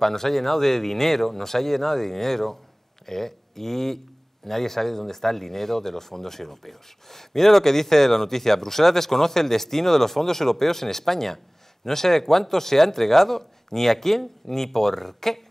Nos ha llenado de dinero, nos ha llenado de dinero ¿eh? y nadie sabe dónde está el dinero de los fondos europeos. Mire lo que dice la noticia. Bruselas desconoce el destino de los fondos europeos en España. No sé cuánto se ha entregado, ni a quién, ni por qué.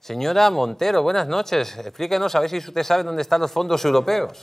Señora Montero, buenas noches. Explíquenos a ver si usted sabe dónde están los fondos europeos.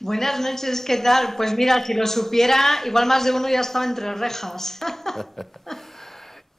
Buenas noches, ¿qué tal? Pues mira, si lo supiera, igual más de uno ya estaba entre rejas.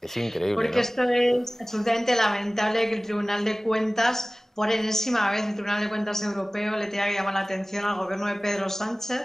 es increíble. Porque esto es absolutamente lamentable que el Tribunal de Cuentas, por enésima vez, el Tribunal de Cuentas Europeo le tenga que llamar la atención al gobierno de Pedro Sánchez,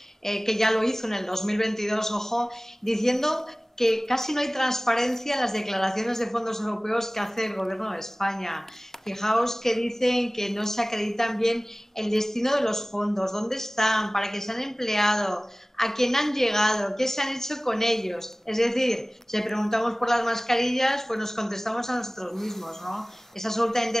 eh, que ya lo hizo en el 2022, ojo, diciendo que casi no hay transparencia en las declaraciones de fondos europeos que hace el Gobierno de España. Fijaos que dicen que no se acreditan bien el destino de los fondos, dónde están, para qué se han empleado, a quién han llegado, qué se han hecho con ellos. Es decir, si preguntamos por las mascarillas, pues nos contestamos a nosotros mismos, ¿no? Es absolutamente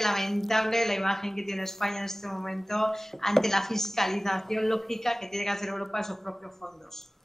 lamentable la imagen que tiene España en este momento ante la fiscalización lógica que tiene que hacer Europa de sus propios fondos.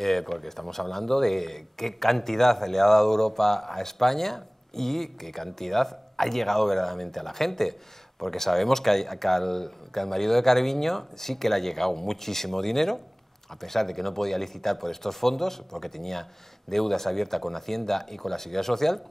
Eh, porque estamos hablando de qué cantidad le ha dado Europa a España y qué cantidad ha llegado verdaderamente a la gente. Porque sabemos que, al, marido de Carviño sí que le ha llegado muchísimo dinero, a pesar de que no podía licitar por estos fondos, porque tenía deudas abiertas con Hacienda y con la Seguridad Social.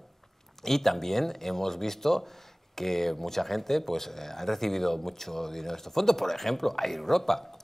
Y también hemos visto que mucha gente pues, eh, ha recibido mucho dinero de estos fondos, por ejemplo, a Europa.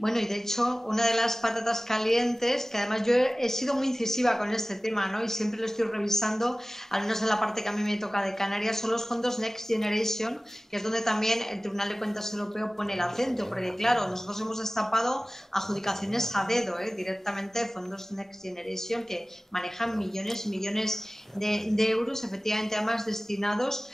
Bueno, y de hecho, una de las patatas calientes, que además yo he sido muy incisiva con este tema, ¿no? Y siempre lo estoy revisando, al menos en la parte que a mí me toca de Canarias, son los fondos Next Generation, que es donde también el Tribunal de Cuentas Europeo pone el acento, porque claro, nosotros hemos destapado adjudicaciones a dedo, ¿eh? directamente fondos Next Generation, que manejan millones y millones de, euros, efectivamente además destinados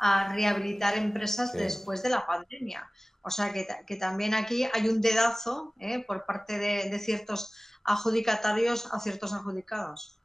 a rehabilitar empresas después de la pandemia. O sea que, también aquí hay un dedazo ¿eh? por parte de, ciertos adjudicatarios a ciertos adjudicados.